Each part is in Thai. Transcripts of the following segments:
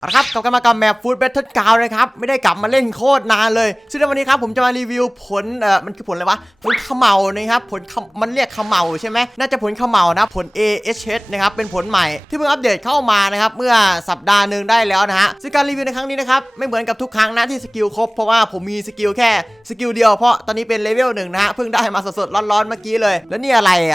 เอาละครับกลับกันมากับแมปฟูดเบทเทิลกาวนะครับ ไม่ได้กลับมาเล่นโคตรนานเลย ซึ่งในวันนี้ครับผมจะมารีวิวผลเอ่อมันคือผลอะไรวะ ผลขมเหลานะครับผลมันเรียกขมเหลาใช่ไหมน่าจะผลขมเหลานะผล AHH นะครับเป็นผลใหม่ที่เพิ่งอัปเดตเข้ามานะครับเมื่อสัปดาห์หนึ่งได้แล้วนะฮะซึ่งการรีวิวในครั้งนี้นะครับไม่เหมือนกับทุกครั้งนะที่สกิลครบเพราะว่าผมมีสกิลแค่สกิลเดียวเพราะตอนนี้เป็นเลเวลหนึ่งนะฮะเพิ่งได้มาสดๆร้อนๆเมื่อกี้เลย แล้วนี่อะไรอ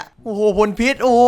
ะโอ้โหผลพิษโอ้โห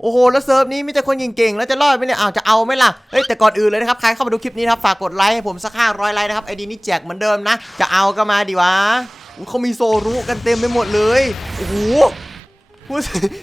โอ้โหแล้วเซิร์ฟนี้มีแต่คนเก่งๆแล้วจะรอดไหมเนี่ยอ้าวจะเอาไหมล่ะเฮ้ยแต่ก่อนอื่นเลยนะครับใครเข้ามาดูคลิปนี้นะครับฝากกดไลค์ให้ผมสักห้าร้อยไลค์นะครับไอดีนี้แจกเหมือนเดิมนะ จะเอาก็มาดิวะเขามีโซรุกันเต็มไปหมดเลยโอ้โห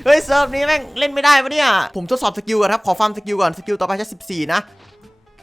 เฮ้ยเซิร์ฟนี้แม่งเล่นไม่ได้ปะเนี่ยผมทดสอบสกิลก่อนครับขอฟาร์มสกิลก่อนสกิลต่อไปใช้14 นะ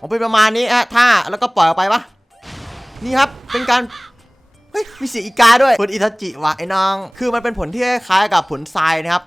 ผมเป็นประมาณนี้ฮะท่าแล้วก็ปล่อยออกไปปะนี่ครับเป็นการ ฮ้ยมีเสียงอีกาด้วยผลอิทาจิวะไอ้น้อง คือมันเป็นผลที่คล้ายกับผลทรายนะครับ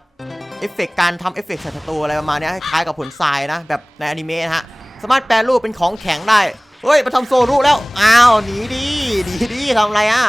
เอฟเฟกต์การทำเอฟเฟกต์ใส่ศัตรูอะไรประมาณนี้คล้ายกับผลทรายนะ แบบในอนิเมะนะฮะสามารถแปลรูปเป็นของแข็งได้เฮ้ยมาทำโซรูแล้วอ้าวหนีดิหนีดิทำไรอะ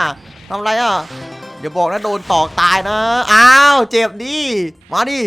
ทำไรอะเดี๋ยวบอกนะโดนตอกตายนะอ้าวเจ็บดิมาดิ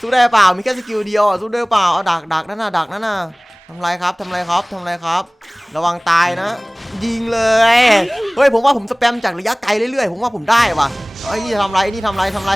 สู้ได้เปล่ามีแค่สกิลเดียวสู้ได้เปล่าเอาดักดักนั่นน่ะดักนั่นน่ะ ทำไรครับทำไรครับทำไรครับ ระวังตายนะ ยิงเลย เฮ้ยผมว่าผมสแปมจากระยะไกลเรื่อยๆ ผมว่าผมได้ว่ะไอ้นี่ทำไรไอ้นี่ทำไรทำไร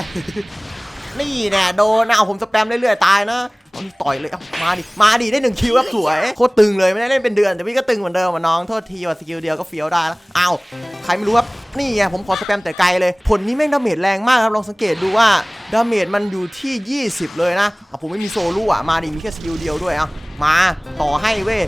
นี่แน่โดนนะเอาผมสแปมเรื่อยๆตายนะ เอานี่ต่อยเลยเอามาดิ มาดิได้หนึ่งคิวครับสวย โคตรตึงเลยไม่ได้เล่นเป็นเดือน แต่พี่ก็ตึงเหมือนเดิมอะน้อง โทษทีว่าสกิลเดียวก็เฟี้ยวได้แล้วอ้าวใครไม่รู้ครับ นี่ไงผมขอสแปมแต่ไกลเลย ผลนี้แม่งดาเมจแรงมากครับลองสังเกตดูว่าดาเมจมันอยู่ที่ 20 เลยนะอะผมไม่มีโซลูอะมาดิมีแค่สกิลเดียวด้วยอะมาต่อให้เว้ย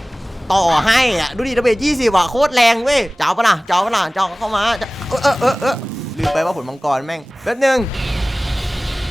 ต่อให้อะดูดิดาเมจ20อะโคตรแรงเว้ยเจ้าปะล่ะเจ้าปะล่ะเจ้าเข้ามาเออเออเออเออลืมไปว่าผลมังกรแม่งแป๊บนึง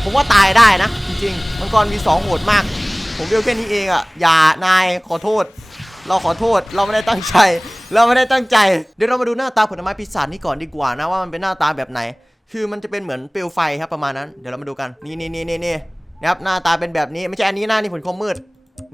ผมว่าตายได้นะ จริงๆมังกรมีสองโหดมาก ผมเวลแค่นี้เองอะ อย่านายขอโทษ เราขอโทษเราไม่ได้ตั้งใจ เราไม่ได้ตั้งใจ เดี๋ยวเรามาดูหน้าตาผลไม้ปีศาจนี้ก่อนดีกว่านะว่ามันเป็นหน้าตาแบบไหน คือมันจะเป็นเหมือนเปลวไฟครับประมาณนั้น เดี๋ยวเรามาดูกัน นี่นี่นี่นี่นี่นะครับหน้าตาเป็นแบบนี้ไม่ใช่อันนี้หน้านี่ผลคมมืด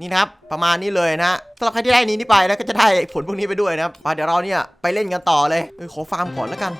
นี่นะครับประมาณนี้เลยนะสำหรับใครที่ได้อันนี้นี่ไปแล้วก็จะได้ผลพวกนี้ไปด้วยนะครับไปเดี๋ยวเราเนี่ยไปเล่นกันต่อเลยเออขอฟาร์มก่อนแล้วกัน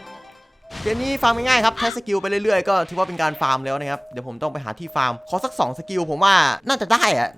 เกมนี้ฟาร์มง่ายๆครับ ใช้สกิลไปเรื่อยๆ ก็ถือว่าเป็นการฟาร์มแล้วนะครับ เดี๋ยวผมต้องไปหาที่ฟาร์ม ขอสัก 2 สกิลผมว่าน่าจะได้อะ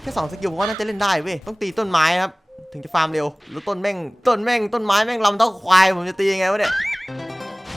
แค่2สกิลผมว่าน่าจะเล่นได้เว้ย ต้องตีต้นไม้ครับ ถึงจะฟาร์มเร็ว หรือต้นแม่ง ต้นแม่ง ต้นไม้แม่งลำเท่าควาย ผมจะตียังไงวะเนี่ย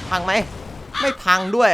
พังไหม ไม่พังด้วย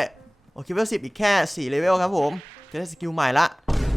โอเคเลเวลสิอีกแค่4เลเวลครับผม จะได้สกิลใหม่ละ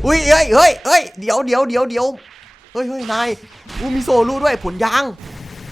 อุ้ยเฮ้ยเฮ้ยเฮ้ย เดี๋ยวเดี๋ยวเดี๋ยวเดี๋ยวเฮ้ยเฮ้ยนายอู้มีโซลูด้วย ผลยาง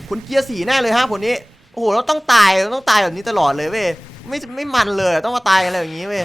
ผลเกียร์สีแน่เลยฮะผลนี้ โอ้โหเราต้องตายเราต้องตายแบบนี้ตลอดเลยเว้ยไม่ไม่มันเลยต้องมาตายอะไรอย่างนี้เว้ย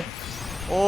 โอ้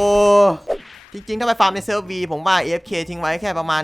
จริงๆ ถ้าไปฟาร์มในเซิร์ฟวีผมว่า AFK ทิ้งไว้แค่ประมาณ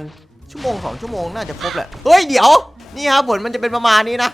ชั่วโมงสองชั่วโมงน่าจะครบแหละเฮ้ยเดี๋ยวนี่ครับผลมันจะเป็นประมาณนี้นะ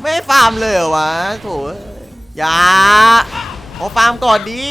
ไม่ฟาร์มเลยเหรอวะโถอย่าขอฟาร์มก่อนดี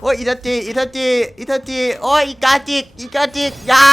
โอ้ยอิทาจิอิทาจิอิทาจิโอ้ยอีกาจิกอีกาจิกอย่า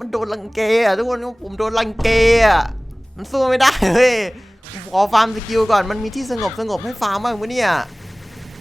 มันโดนรังเกอะทุกคนผมโดนรังเกอะมันสู้ไม่ได้เฮ้ย ขอฟาร์มสกิลก่อนมันมีที่สงบสงบให้ฟาร์มบ้างมั้ยเนี่ย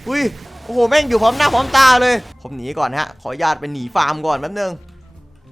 อุ้ยโอ้โหแม่งอยู่พร้อมหน้าพร้อมตาเลย ผมหนีก่อนฮะ ขอญาตไปหนีฟาร์มก่อนแป๊บนึง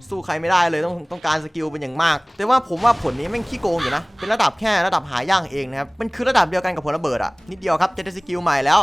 สู้ใครไม่ได้เลยต้องต้องการสกิลเป็นอย่างมาก แต่ว่าผมว่าผลนี้แม่งขี้โกงอยู่นะ เป็นระดับแค่ระดับหายากเองนะครับ มันคือระดับเดียวกันกับผลระเบิดอะนิดเดียวครับจะได้สกิลใหม่แล้ว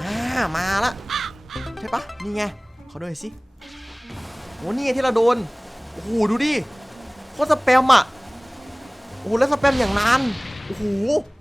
อ่ามาละใช่ปะนี่ไงขอดูหน่อยสิโอ้นี่ไงที่เราโดนโอ้โหดูดิโคตรสแปมอะโอ้โหแล้วสแปมอย่างนาน โอ้โห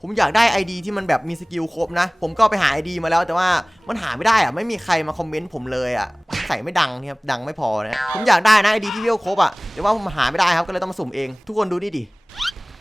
ผมอยากได้ ID ที่มันแบบมีสกิลครบนะ ผมก็ไปหา ID มาแล้วแต่ว่ามันหาไม่ได้อะไม่มีใครมาคอมเมนต์ผมเลยอะใส่ไม่ดังเนี่ยครับดังไม่พอนะผมอยากได้นะ ID ที่เวลครบอะแต่ว่าผมหาไม่ได้ครับก็เลยต้องมาสุ่มเอง ทุกคนดูนี่ดิ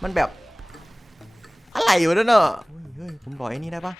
มันแบบ อะไรอยู่นั่นเนอะเฮ้ยเฮ้ยผมบอกไอ้นี่ได้ปะ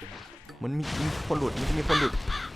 มันมีมีคนหลุดมันจะมีคนหลุด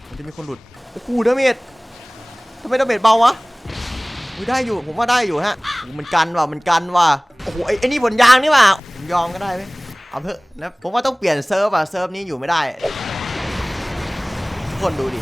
มันจะมีคนหลุดโอ้โหดาเมจทำไมดาเมจเบาวะอุ๊ยได้อยู่ผมว่าได้อยู่ฮะโอ้โหมันกันว่ะมันกันว่ะโอ้โหไอ้ไอ้นี่บนยางนี่ว่ะผมยอมก็ได้ไหม เอาเถอะนะผมว่าต้องเปลี่ยนเซิร์ฟอะเซิร์ฟนี้อยู่ไม่ได้ทุกคนดูดิ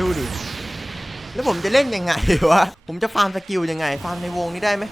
ดูดิ แล้วผมจะเล่นยังไงวะ ผมจะฟาร์มสกิลยังไง ฟาร์มในวงนี้ได้ไหม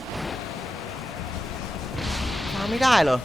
ฟาร์มไม่ได้เหรอ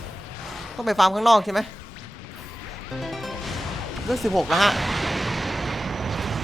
ต้องไปฟาร์มข้างนอกใช่ไหมเรื่องสิบหกแล้วฮะ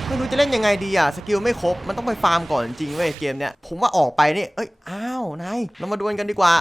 ไม่รู้จะเล่นยังไงดีอะสกิลไม่ครบมันต้องไปฟาร์มก่อนจริงเว้ยเกมเนี้ยผมว่าออกไปนี่เอ้ยอ้าวนายเรามาดวลกันดีกว่า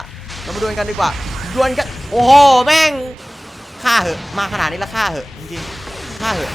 เรามาดวลกันดีกว่า ดวลกันโอ้โหแม่งฆ่าเหอะมาขนาดนี้แล้วฆ่าเหอะจริงๆฆ่าเหอะ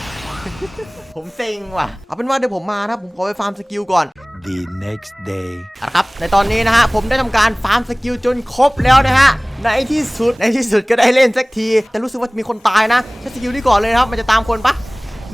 ผมเซ็งว่ะ เอาเป็นว่าเดี๋ยวผมมานะผมขอไปฟาร์มสกิลก่อน the next day. เอาละครับ ในตอนนี้นะฮะ ผมได้ทำการฟาร์มสกิลจนครบแล้วนะฮะ ในที่สุด ในที่สุดก็ได้เล่นสักที แต่รู้สึกว่ามีคนตายนะ ใช้สกิลนี้ก่อนเลยนะครับ มันจะตามคนปะ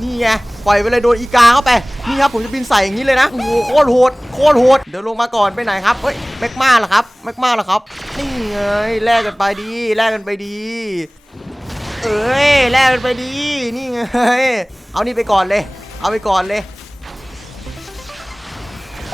นี่ไงปล่อยไปเลยโดนอีกาเข้าไปนี่ครับผมจะบินใส่อย่างนี้เลยนะโอ้โหโคตรโหดโคตรโหดเดี๋ยวลงมาก่อนไปไหนครับเฮ้ยแม็กมาเหรอครับแม็กมาเหรอครับนี่ไงแลกกันไปดีแลกกันไปดี เอ้ยแลกกันไปดีนี่ไงเอานี่ไปก่อนเลย เอาไปก่อนเลย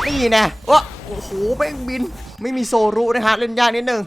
นี่น่วะโอ้โหแม่งบินไม่มีโซรุนะฮะเล่นยากนิดนึง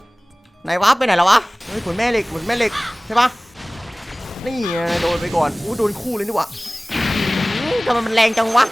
ไหนวะไปไหนแล้ววะเฮ้ยผลแม่เหล็กผลแม่เหล็กใช่ปะ นี่ไงโดนไปก่อนอู้โดนคู่เลยนี่หวะอื้อทำไมมันแรงจังวะ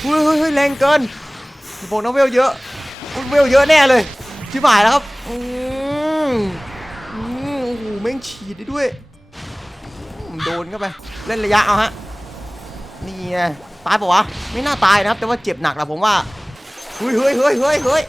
เฮ้ยเฮ้ยเฮ้ยแรงเกินบอกนะเวลเยอะเวลเยอะแน่เลยชิบหายแล้วครับอืมอืมโอ้โหแม่งฉีดได้ด้วยอืมโดนเข้าไปเล่นระยะเอาฮะนี่ไงตายปะวะไม่น่าตายนะครับ แต่ว่าเจ็บหนักนะผมว่าเฮ้ยเฮ้ยเฮ้ยเฮ้ยเฮ้ย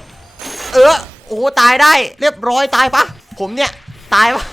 เออโอ้โหตายได้เรียบร้อยตายปะผมเนี่ยตายปะ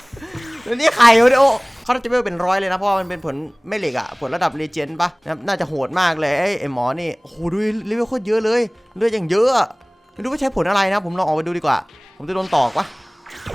แล้วนี่ใครวะเนี่ยโอ้เขาจะไม่เป็นร้อยเลยนะเพราะว่ามันเป็นผลไม่เหล็กอะผลระดับเลเจนด์ปะนะครับน่าจะโหดมากเลยไอ้ไอ้หมอนี่โอ้โหดูเลเวลโคตรเยอะเลยเลือดอย่างเยอะอะไม่รู้ว่าใช้ผลอะไรนะ ผมลองออกไปดูดีกว่า ผมจะโดนตอกปะ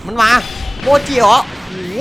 มันมาโมจิเหรอโอ้โห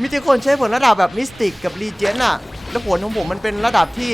มีแต่คนใช้ผลระดับแบบมิสติกกับรีเจนอะแล้วผลของผมมันเป็นระดับที่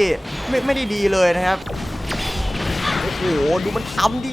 ไม่ไม่ได้ดีเลยนะครับโอ้โหดูมันทำดิ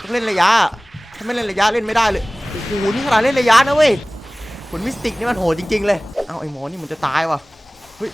ต้องเล่นระยะถ้าไม่เล่นระยะเล่นไม่ได้เลยโอ้โหนี่ขนาดเล่นระยะนะเว้ย ผลมิสติกนี่มันโหดจริง ๆ เลย เอ้าไอ้หมอนี่มันจะตายว่ะ เฮ้ย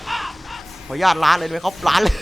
ขออนุญาตล้านเลยด้วยครับล้านเลย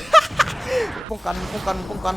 ป้องกัน ป้องกัน ป้องกัน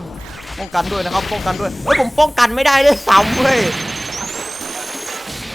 ป้องกันด้วยนะครับ ป้องกันด้วยเฮ้ยผมป้องกันไม่ได้เลยซ้ำเว้ย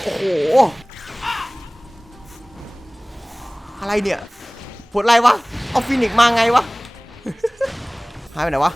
โอ้โห อะไรเนี่ยผลอะไรวะ เอาฟินิกมาไงวะ หายไปไหนวะ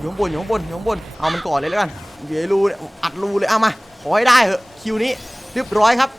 อยู่ข้างบนอยู่ข้างบนอยู่ข้างบน เอามันก่อนเลยแล้วกันอยู่ในรูเนี่ยอัดรูเลย เอามา ขอให้ได้เหอะ คิวนี้เรียบร้อยครับ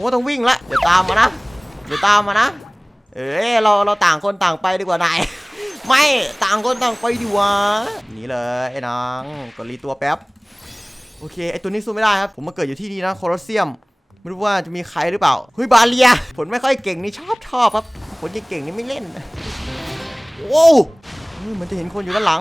ผมก็ต้องวิ่งละเดี๋ยวตามมานะเดี๋ยวตามมานะ เอ้ยเราเราต่างคนต่างไปดีกว่านายไม่ต่างคนต่างไปดีกว่านี่เลยไอ้นางกดรีตัวแป๊บโอเคไอตัวนี้สู้ไม่ได้ครับผมมาเกิดอยู่ที่นี่นะโคลอสเซียมไม่รู้ว่าจะมีใครหรือเปล่าเฮ้ยบาเลียผลไม่ค่อยเก่งนี่ชอบชอบครับผลเก่งๆนี่ไม่เล่นโอ้เฮ้ยมันจะเห็นคนอยู่ด้านหลัง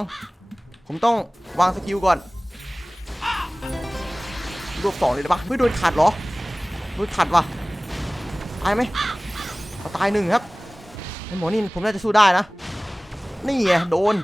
ผมต้องวางสกิลก่อนรวบสองเลยได้ปะเฮ้ยโดนขัดเหรอ โดนขัดว่ะตายไหมเอาตายหนึ่งครับไอ้หมอนี่ผมน่าจะสู้ได้นะ นี่ไงโดน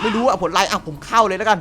ไม่รู้อะผลไรอะผมเข้าเลยแล้วกัน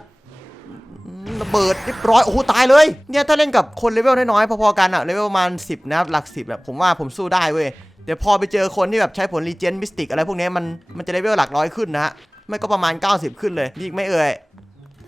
ระเบิดเรียบร้อยโอ้โหตายเลยเนี่ยถ้าเล่นกับคนเลเวลน้อยๆพอๆกันอะเลเวลประมาณ 10 นะครับหลัก 10แบบผมว่าผมสู้ได้เว้ยเดี๋ยวพอไปเจอคนที่แบบใช้ผลรีเจนมิสติกอะไรพวกนี้มันมันจะเลเวลหลักร้อยขึ้นนะฮะไม่ก็ประมาณ 90 ขึ้นเลยนี่อีกไม่เอ่ย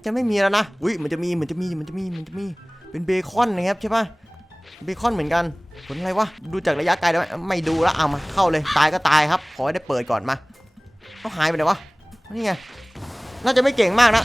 จะไม่มีแล้วนะอุ้ยมันจะมีมันจะมีมันจะมีมันจะมีเป็นเบคอนนะครับใช่ปะ เบคอนเหมือนกันผลอะไรวะดูจากระยะไกลแล้วไม่ดูแล้วเอามาเข้าเลยตายก็ตายครับ ขอให้ได้เปิดก่อนมาเขาหายไปไหนวะนี่ไงน่าจะไม่เก่งมากนะ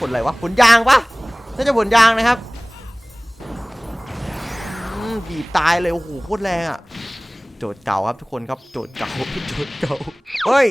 ผลอะไรวะผลยางปะน่าจะผลยางนะครับบีบตายเลยโอ้โหโคตรแรงอะโจทย์เก่าครับทุกคนครับโจทย์เก่าโจทย์เก่าเฮ้ย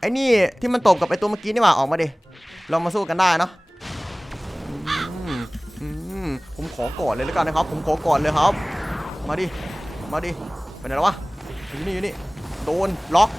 ไอ้นี่ที่มันตบกับไอ้ตัวเมื่อกี้นี่หว่าออกมาดิเรามาสู้กันได้เนาะ ผมขอก่อนเลยแล้วกันนะครับ ผมขอก่อนเลยครับ มาดิ มาดิ ไปไหนแล้ววะ อยู่นี่อยู่นี่ โดนล็อก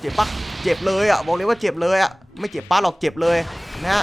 เจ็บปะเจ็บเลยอะ บอกเลยว่าเจ็บเลยอะ ไม่เจ็บป้าหรอกเจ็บเลยนะฮะ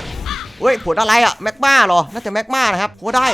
เฮ้ยผลอะไรอะแม็กมาหรอ น่าจะแม็กมานะครับโหได้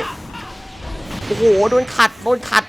โอ้โห โดนขัด โดนขัด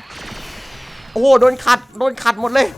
โอ้โห โดนขัด โดนขัดหมดเลย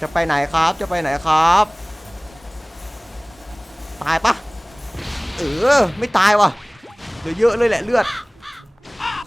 จะไปไหนครับ จะไปไหนครับ ตายปะเออ ไม่ตายว่ะ เหลือเยอะเลยแหละเลือด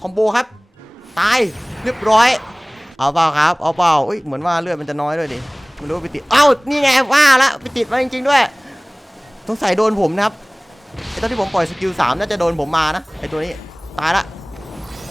คอมโบครับ ตาย เรียบร้อย เอาเปล่าครับ เอาเปล่าเอ้ย เหมือนว่าเลือดมันจะน้อยด้วยดิไม่รู้ไปติด เอ้า นี่ไงว่าละไปติดมาจริงๆด้วย ต้องใส่โดนผมนะครับ ไอตอนที่ผมปล่อยสกิล3น่าจะโดนผมมานะ ไอตัวนี้ ตายละ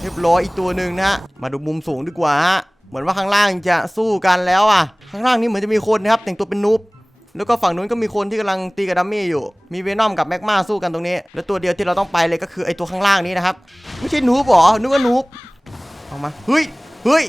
เรียบร้อยอีกตัวหนึ่งนะฮะ มาดูมุมสูงดีกว่าฮะ เหมือนว่าข้างล่างจะสู้กันแล้วอะ ข้างล่างนี้เหมือนจะมีคนนะครับ แต่งตัวเป็นนูบ แล้วก็ฝั่งนู้นก็มีคนที่กำลังตีกับดัมมี่อยู่ มีเวนอมกับแม็กมาสู้กันตรงนี้ แล้วตัวเดียวที่เราต้องไปเลยก็คือไอตัวข้างล่างนี้นะครับ ไม่ใช่นูบหรอ นึกว่านูบเอามา เฮ้ย เฮ้ย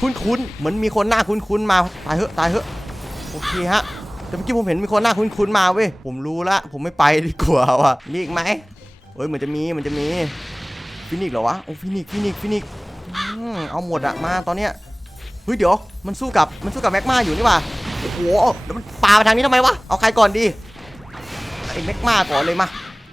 คุ้นๆ เหมือนมีคนหน้าคุ้นๆ มา ตายเหอะ ตายเหอะ โอเคฮะ แต่เมื่อกี้ผมเห็นมีคนหน้าคุ้นๆ มาเว้ย ผมรู้ละ ผมไม่ไปดีกว่าว่ะมีอีกไหมเฮ้ย เหมือนจะมี เหมือนจะมี ฟินิกเหรอวะ โอ้ ฟินิก ฟินิก ฟินิกเอาหมดอะมาตอนเนี้ย เฮ้ย เดี๋ยว มันสู้กับ มันสู้กับแม็กมาอยู่นี่ว่า โอ้โหแล้วมันปามาทางนี้ทำไมวะ เอาใครก่อนดีไอ้แม็กมาก่อนเลยมา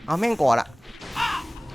เอาแม่งก่อนอะ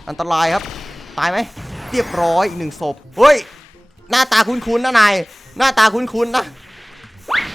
อันตรายครับ ตายไหม เรียบร้อยอีกหนึ่งศพ เฮ้ย หน้าตาคุ้นๆนะนาย หน้าตาคุ้นๆนะ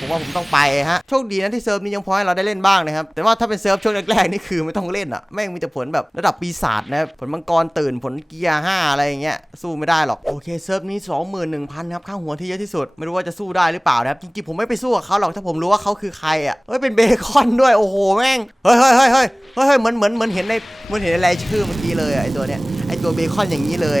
ผมว่าผมต้องไปฮะโชคดีนะที่เซิร์ฟนี้ยังพอให้เราได้เล่นบ้างนะครับแต่ว่าถ้าเป็นเซิร์ฟช่วงแรกๆนี่คือไม่ต้องเล่นอะแม่งมีแต่ผลแบบระดับปีศาจนะผลมังกรตื่นผลเกียร์ห้าอะไรอย่างเงี้ยสู้ไม่ได้หรอกโอเคเซิร์ฟนี้21,000ครับค่าหัวที่เยอะที่สุด ไม่รู้ว่าจะสู้ได้หรือเปล่านะครับจริงๆผมไม่ไปสู้กับเขาหรอกถ้าผมรู้ว่าเขาคือใครอะเฮ้ยเป็นเบคอนด้วยโอ้โหแม่งเฮ้ยเฮ้ยเฮ้ยเฮ้ยเฮ้ยเฮ้ยเหมือนเหมือนเหมือนเห็นในเหมือนเห็นในรายชื่อเมื่อกี้เลยอะไอตัวเนี้ยไอตัวเบคอนอย่างนี้เลย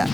อะ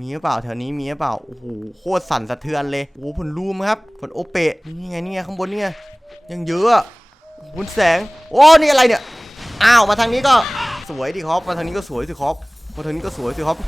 มีหรือเปล่าแถวนี้มีหรือเปล่าโอ้โหโคตรสั่นสะเทือนเลยโอ้โหผลรูมครับผลโอเปะนี่ไงนี่ไงข้างบนนี่ไงยังเยอะบุญแสงโอ้นี่อะไรเนี่ยอ้าวมาทางนี้ก็สวยดิครับมาทางนี้ก็สวยสิครับมาทางนี้ก็สวยสิครับ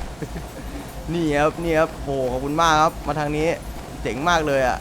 นี่ครับนี่ครับโอ้ขอบคุณมากครับมาทางนี้เจ๋งมากเลยอะ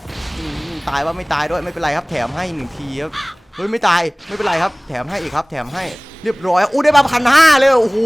ตายว่าไม่ตายด้วยไม่เป็นไรครับแถมให้หนึ่งทีครับเฮ้ยไม่ตายไม่เป็นไรครับแถมให้อีกครับ แถมให้เรียบร้อยอู้ได้มาพันห้าเลยโอ้โห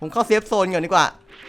ผมเข้าเซฟโซนก่อนดีกว่า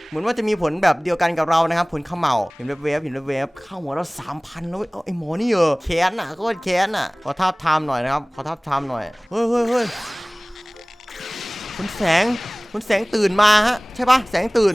เหมือนว่าจะมีผลแบบเดียวกันกับเรานะครับผลเขมเหลาเห็นเวฟเห็นเวฟเข้าหัวเราสามพันแล้วเว้ยเอาไอ้หมอนี่เออแค้นอะโคตรแค้นอะขอทับไทม์หน่อยนะครับขอทับไทม์หน่อยเฮ้ยเฮ้ยเฮ้ยคุณแสงคุณแสงตื่นมาฮะใช่ปะแสงตื่น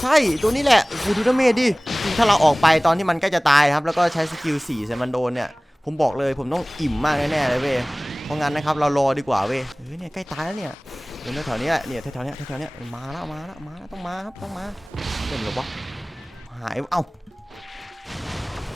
ใช่ตัวนี้แหละโอ้โหดูดาเมจดิจริงถ้าเราออกไปตอนที่มันใกล้จะตายครับ แล้วก็ใช้สกิล4ใส่มันโดนเนี่ยผมบอกเลยผมต้องอิ่มมากแน่ๆเลยเว้ยเพราะงั้นนะครับเรารอดีกว่าเว้ยเฮ้ยเนี่ยใกล้ตายแล้วเนี่ย เดี๋ยวแถวๆนี้แหละเนี่ยแถวๆเนี้ยแถวๆเนี้ยมาแล้วมาแล้วมาแล้วต้องมาครับต้องมาเห็นหรอวะหายเอ้า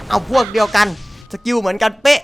เอาพวกเดียวกันสกิลเหมือนกันเป๊ะ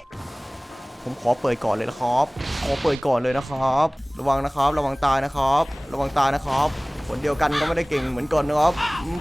ผมขอเปิดก่อนเลยนะครับ ขอเปิดก่อนเลยนะครับ ระวังนะครับ ระวังตายนะครับ ระวังตายนะครับผลเดียวกันก็ไม่ได้เก่งเหมือนก่อนนะครับ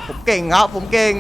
ผมเก่งครับ ผมเก่ง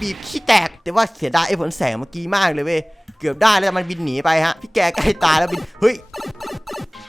บีบขี้แตกแต่ว่าเสียดายไอ้ผลแสงเมื่อกี้มากเลยเว้ยเกือบได้แล้วมันบินหนีไปฮะพี่แกใกล้ตายแล้วบินเฮ้ย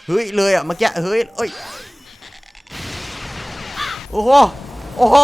เฮ้ยเลยอะเมื่อกี้เฮ้ยเอ้ยโอ้โหโอ้โห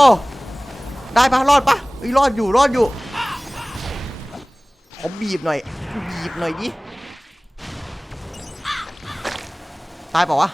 ได้ปะรอดปะอ้รอดอยู่รอดอยู่ขอบีบหน่อยบีบหน่อยดิตายเปล่าวะ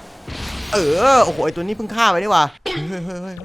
เออโอ้โหไอตัวนี้เพิ่งฆ่าไปนี่ว่าเฮ้ยเฮ้ยเฮ้ย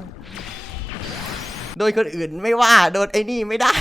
โดนคนอื่นไม่ว่าโดนไอ้นี่ไม่ได้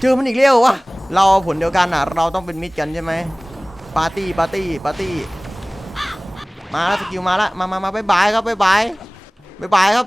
เจอมันอีกเร็ววะเราผลเดียวกันอะ เราต้องเป็นมิตรกันใช่ไหมปาร์ตี้ปาร์ตี้ปาร์ตี้ มาแล้วสกิลมาแล้วมามามาบายบายครับบายบายบายบายครับ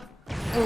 อื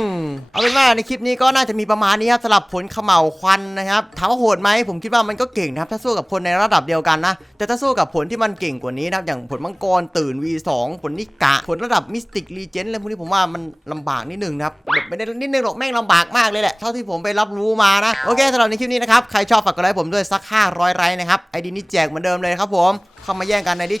มเอาเป็นว่าในคลิปนี้ก็น่าจะมีประมาณนี้ครับสำหรับผลเขม่าควันนะครับถามว่าโหดไหมผมคิดว่ามันก็เก่งนะครับถ้าสู้กับคนในระดับเดียวกันนะ แต่ถ้าสู้กับผลที่มันเก่งกว่านี้นะครับอย่างผลมังกรตื่น V2 ผลนิกะ ผลระดับมิสติกรีเจนอะไรพวกนี้ผมว่ามันลำบากนิดนึงนะครับแบบไม่ได้นิดนึงหรอกแม่งลำบากมากเลยแหละเท่าที่ผมไปรับรู้มานะโอเคสำหรับในคลิปนี้นะครับใครชอบฝากกดไลค์ผมด้วยสัก500ไลค์นะครับไอดีนี้แจกเหมือนเดิมเลยครับผมเข้ามาแย่งกันในดิส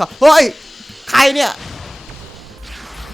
คอร์เฮ้ย ใครเนี่ย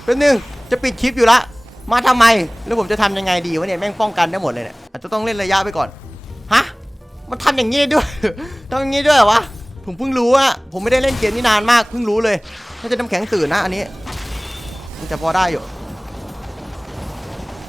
เป็นหนึ่งจะปิดคลิปอยู่ละมาทำไม แล้วผมจะทำยังไงดีวะเนี่ยแม่งป้องกันได้หมดเลยเนี่ยอาจจะต้องเล่นระยะไปก่อนฮะมันทำอย่างนี้ด้วยทำอย่างนี้ด้วยวะผมเพิ่งรู้อะผมไม่ได้เล่นเกมนี้นานมากเพิ่งรู้เลยน่าจะน้ำแข็งตื่นนะอันนี้มันจะพอได้อยู่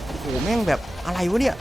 โอ้โหแม่งแบบอะไรวะเนี่ย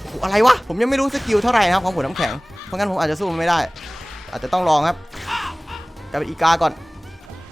โอ้โหอะไรวะผมยังไม่รู้สกิลเท่าไหร่นะครับของผลน้ำแข็งเพราะงั้นผมอาจจะสู้มันไม่ได้ อาจจะต้องลองครับกลายเป็นอีกาก่อน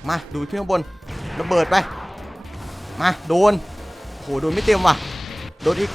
มาดูขึ้นข้างบนระเบิดไปมาโดนโหโดนไม่เต็มว่ะโดนอีก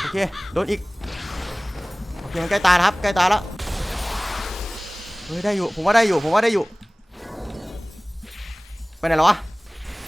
โอเคโดนอีกโอเคมันใกล้ตาครับใกล้ตาแล้วเฮ้ยได้อยู่ผมว่าได้อยู่ผมว่าได้อยู่ไปไหนแล้ววะ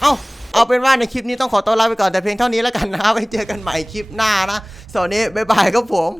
เอ้าเอาเป็นว่าในคลิปนี้ต้องขอตัวลาไปก่อนแต่เพียงเท่านี้แล้วกันนะครับไว้เจอกันใหม่คลิปหน้านะสวัสดีบ๊ายบายครับผม